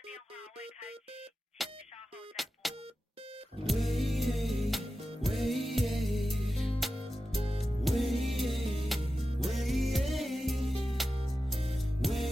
喂喂喂喂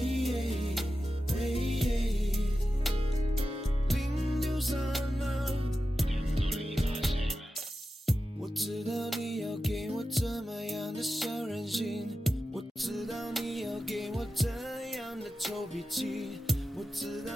喂。零六三二。我知道你要给我怎么样的小任性，我知道你要给我怎样的臭脾气，我知道。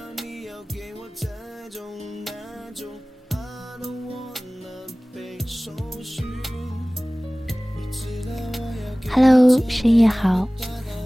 Hello，深夜好，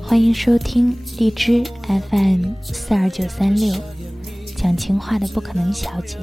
欢迎收听荔枝 FM 四二九三六，讲情话的不可能小姐，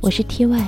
我是 TY。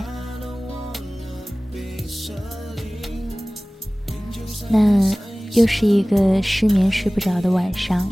那又是一个失眠睡不着的晚上，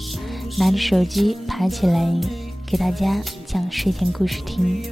拿着手机爬起来给大家讲睡前故事听。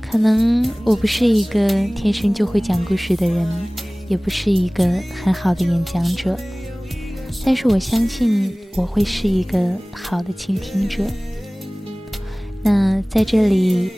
可能我不是一个天生就会讲故事的人，也不是一个很好的演讲者，但是我相信我会是一个好的倾听者。那在这里，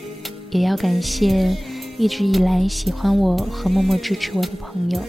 也要感谢一直以来喜欢我和默默支持我的朋友。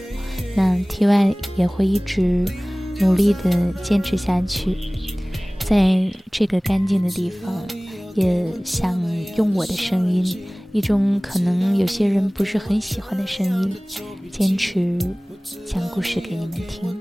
那 T Y 也会一直努力的坚持下去，在这个干净的地方，也想用我的声音。一种可能有些人不是很喜欢的声音，坚持讲故事给你们听。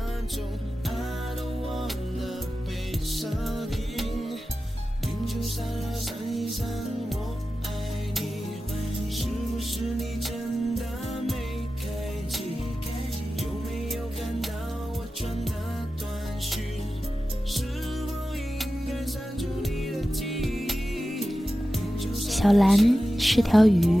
小蓝是条鱼，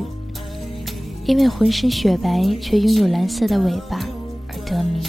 因为浑身雪白却拥有蓝色的尾巴而得名。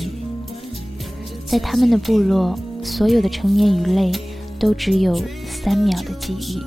在他们的部落，所有的成年鱼类都只有三秒的记忆，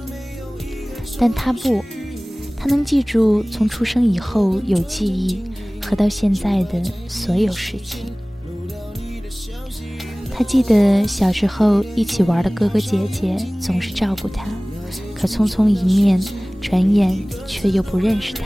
但它不，它能记住从出生以后有记忆和到现在的所有事情。他记得小时候一起玩的哥哥姐姐总是照顾他，可匆匆一面。转眼却又不认识他，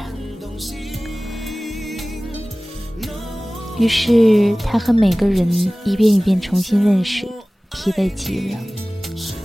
于是他和每个人一遍一遍重新认识，疲惫极了。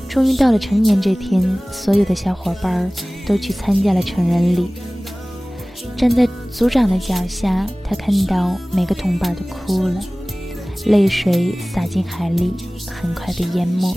终于到了成年这天，所有的小伙伴都去参加了成人礼。站在组长的脚下，他看到每个同伴都哭了，泪水洒进海里，很快被淹没。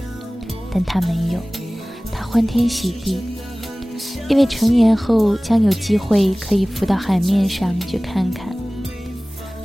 但他没有，他欢天喜地。因为成年后将有机会可以浮到海面上去看看，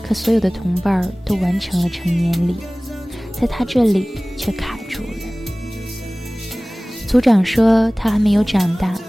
可所有的同伴都完成了成年礼，在他这里却卡住了。组长说他还没有长大，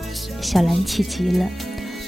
小兰气急了，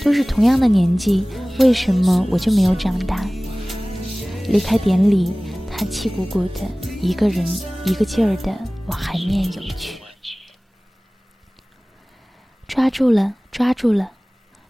都是同样的年纪，为什么我就没有长大？离开典礼，他气鼓鼓的，一个人一个劲儿的往海面游去。抓住了，抓住了！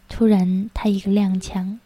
突然，他一个踉跄，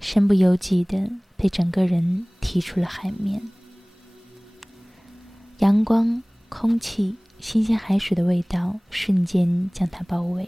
身不由己的被整个人踢出了海面。阳光、空气、新鲜海水的味道瞬间将他包围。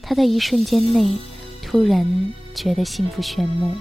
他在一瞬间内突然觉得幸福炫目，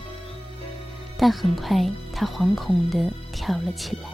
但很快他惶恐的跳了起来。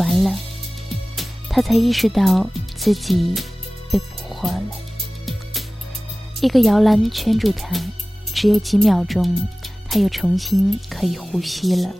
完了，他才意识到自己。活了，一个摇篮圈住他，只有几秒钟，他又重新可以呼吸了。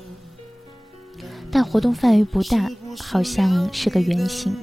但活动范围不大，好像是个圆形。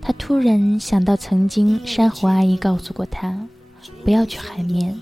他突然想到，曾经珊瑚阿姨告诉过他，不要去海面，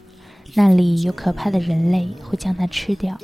那里有可怕的人类会将他吃掉。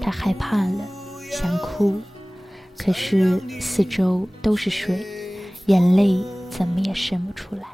他害怕了，想哭，可是四周都是水，眼泪怎么也伸不出来。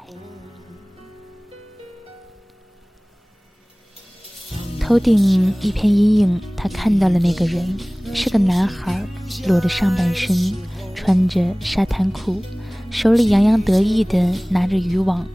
头顶一片阴影，他看到了那个人，是个男孩，裸着上半身，穿着沙滩裤，手里洋洋得意地拿着渔网，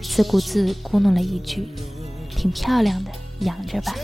自顾自咕哝了一句：“挺漂亮的，养着吧。”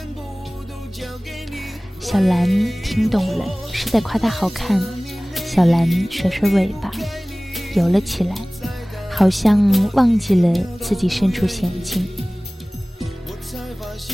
小兰听懂了，是在夸他好看。小兰甩甩尾巴，游了起来，好像忘记了自己身处险境。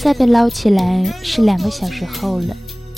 再被捞起来是两个小时后了，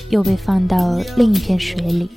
又被放到另一片水里，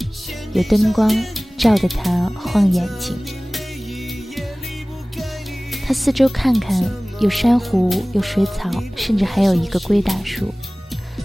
有灯光照着他晃眼睛。他四周看看，有珊瑚，有水草，甚至还有一个龟大叔。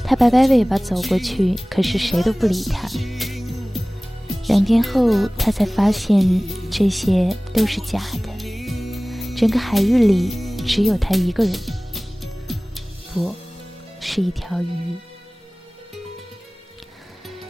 他摆摆尾巴走过去，可是谁都不理他。两天后，他才发现这些都是假的，整个海域里只有他一个人。不。是一条鱼。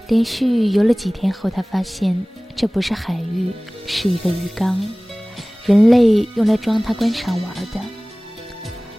连续游了几天后，他发现这不是海域，是一个鱼缸，人类用来装他观赏玩的。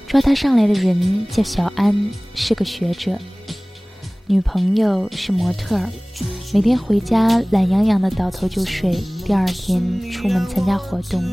抓他上来的人叫小安，是个学者，女朋友是模特儿，每天回家懒洋洋的倒头就睡，第二天出门参加活动，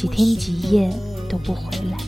几天几夜都不回来。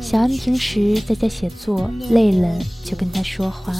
小安平时在家写作，累了就跟他说话。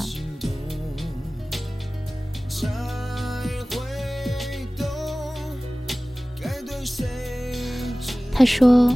他说：“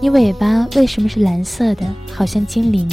你尾巴为什么是蓝色的，好像精灵？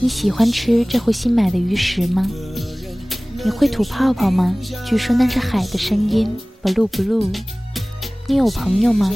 你喜欢吃这回新买的鱼食吗？你会吐泡泡吗？据说那是海的声音，blue blue。你有朋友吗？”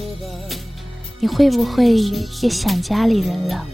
你会不会也想家里人了？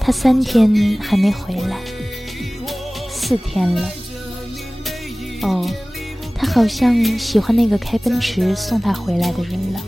他三天还没回来，四天了。哦，他好像喜欢那个开奔驰送他回来的人了。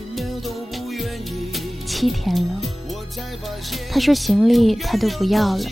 七天了，他说行李他都不要了。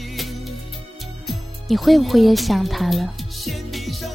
你会不会也想他了？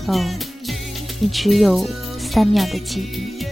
哦，你只有三秒的记忆。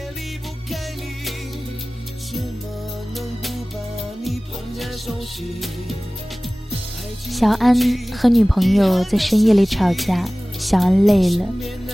小安和女朋友在深夜里吵架，小安累了，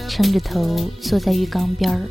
撑着头坐在浴缸边儿。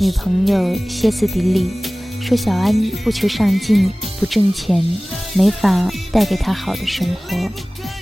女朋友歇斯底里，说小安不求上进，不挣钱，没法带给她好的生活，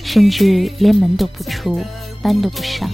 甚至连门都不出，班都不上。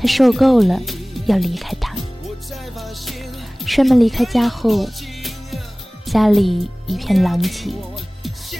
她受够了，要离开他。摔门离开家后，家里一片狼藉。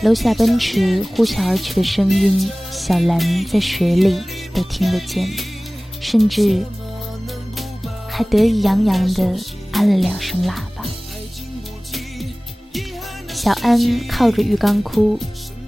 楼下奔驰呼啸而去的声音，小兰在水里都听得见，甚至还得意洋洋地按了两声喇叭。小安靠着浴缸哭，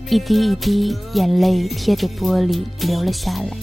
一滴一滴眼泪贴着玻璃流了下来。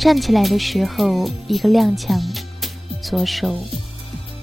站起来的时候，一个踉跄，左手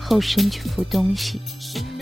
后身去扶东西，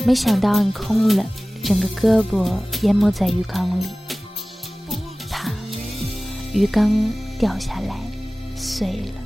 没想到按空了。整个胳膊淹没在浴缸里，啪！鱼缸掉下来，碎了。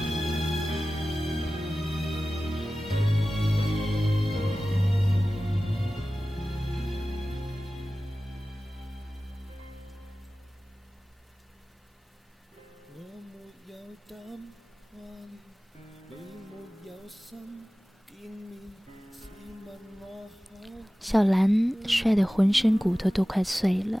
小兰摔得浑身骨头都快碎了，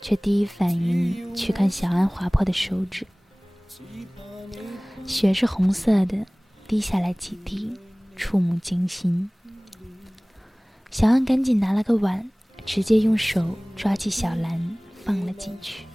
却第一反应去看小安划破的手指，血是红色的，滴下来几滴，触目惊心。小安赶紧拿了个碗，直接用手抓起小兰放了进去。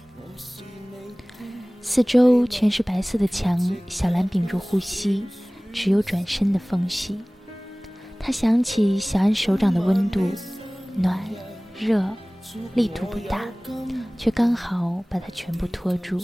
四周全是白色的墙，小兰屏住呼吸，只有转身的缝隙。他想起小安手掌的温度，暖、热，力度不大，却刚好把他全部托住。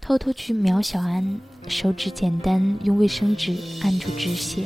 偷偷去瞄小安，手指简单用卫生纸按住止血，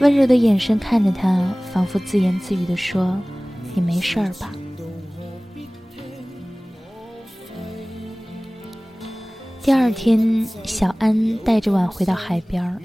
温柔的眼神看着他，仿佛自言自语地说：“你没事儿吧？”第二天，小安带着碗回到海边儿，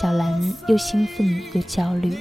小兰又兴奋又焦虑。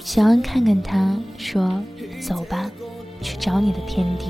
小安看看他，说：“走吧，去找你的天地。”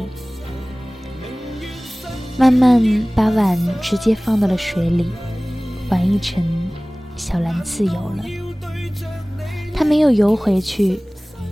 慢慢把碗直接放到了水里，碗一沉，小兰自由了。她没有游回去，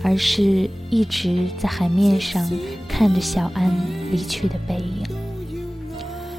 而是一直在海面上看着小安离去的背影。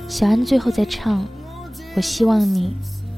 小安最后在唱：“我希望你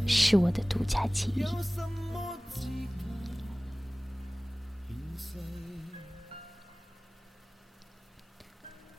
是我的独家记忆。”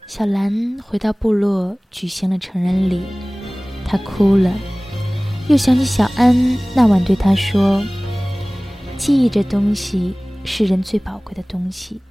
小兰回到部落，举行了成人礼。她哭了，又想起小安那晚对她说：“记忆这东西是人最宝贵的东西，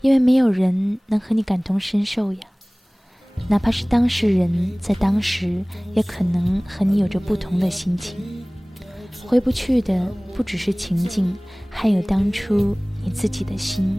因为没有人能和你感同身受呀。哪怕是当事人在当时，也可能和你有着不同的心情。回不去的不只是情境，还有当初你自己的心。”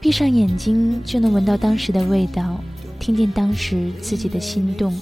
闭上眼睛就能闻到当时的味道，听见当时自己的心动，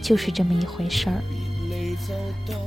就是这么一回事儿。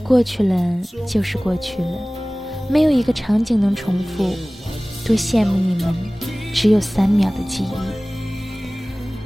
过去了就是过去了，没有一个场景能重复。多羡慕你们，只有三秒的记忆；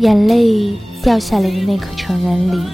眼泪掉下来的那颗成人礼，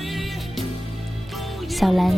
小兰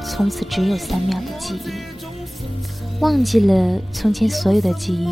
从此只有三秒的记忆，忘记了从前所有的记忆。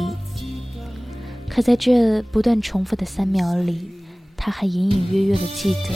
可在这不断重复的三秒里，她还隐隐约约的记得，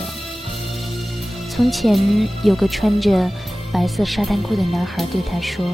从前有个穿着白色沙滩裤的男孩对她说：“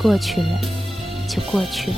过去了，就过去了，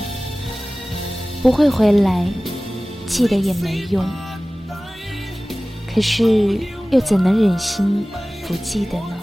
不会回来，记得也没用。”可是，又怎能忍心不记得呢？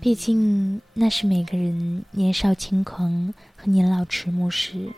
毕竟，那是每个人年少轻狂和年老迟暮时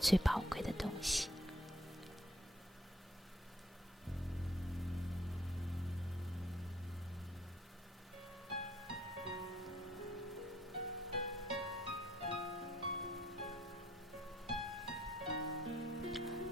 最宝贵的东西。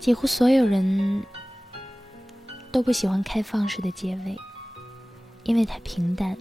几乎所有人都不喜欢开放式的结尾，因为太平淡。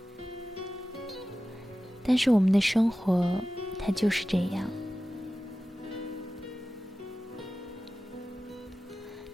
但是我们的生活，它就是这样。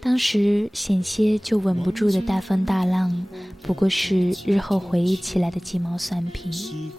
当时险些就稳不住的大风大浪，不过是日后回忆起来的鸡毛蒜皮。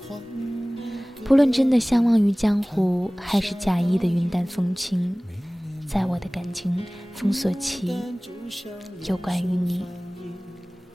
不论真的相忘于江湖，还是假意的云淡风轻。在我的感情封锁期，有关于你，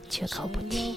绝口不提。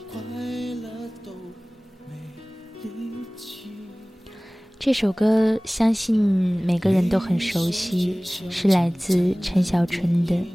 这首歌相信每个人都很熟悉，是来自陈小春的《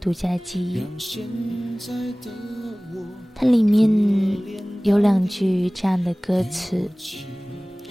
独家记忆》。它里面有两句这样的歌词，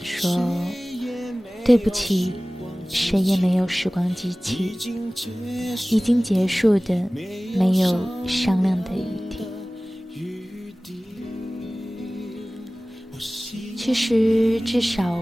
说：“对不起。”谁也没有时光机器，已经结束的没有商量的余地。其实，至少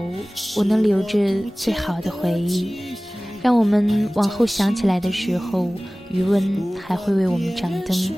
我能留着最好的回忆，让我们往后想起来的时候，余温还会为我们掌灯，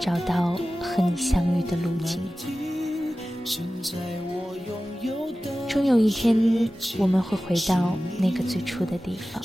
找到和你相遇的路径。终有一天，我们会回到那个最初的地方。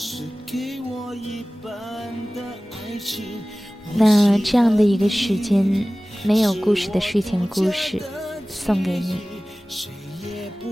那这样的一个时间，没有故事的睡前故事，送给你。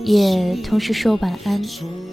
也同时说晚安。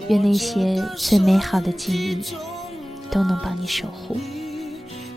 愿那些最美好的记忆都能帮你守护。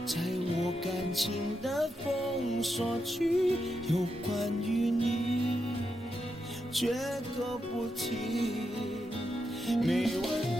在我感情的封锁区，有关于，绝口不提，没问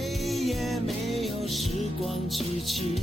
谁也没有时光机器，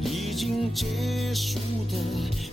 已经结束的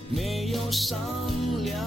没有商量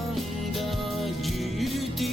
的余地。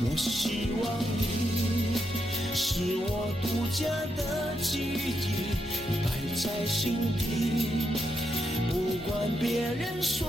我希望你是我独家的记忆，摆在心底。不管别人说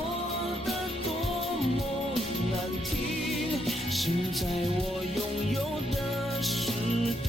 的多么难听，现在我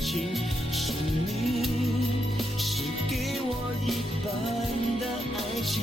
情。是你。是给我一半的爱情，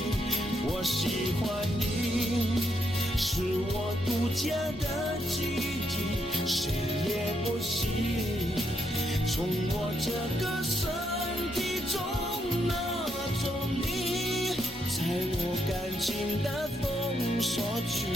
我喜欢你，是我独家的记忆，谁也不行从我这个身体中拿走你，在我感情的封锁区，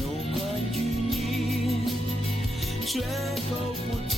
有关于你，绝口不提，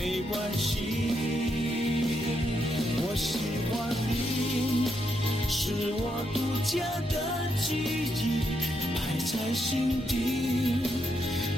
没关系。我喜欢你，是我独家的记忆，埋在心底。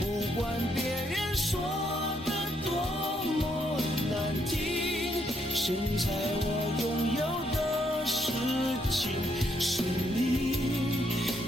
不管别人说的多么难听，现在我拥有的事情是你，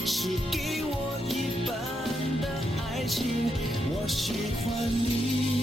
是给我一半的爱情。我喜欢你，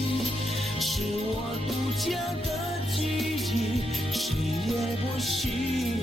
是我独家的记忆。谁也不行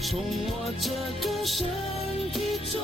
从我这个身体中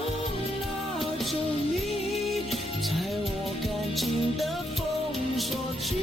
拿走你，在我感情的封锁区，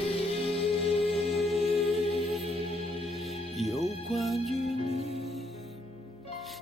有关于你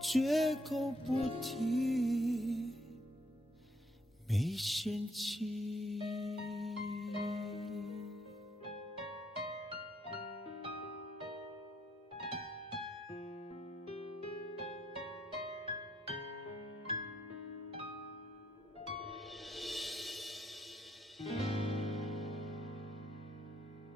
绝口不提，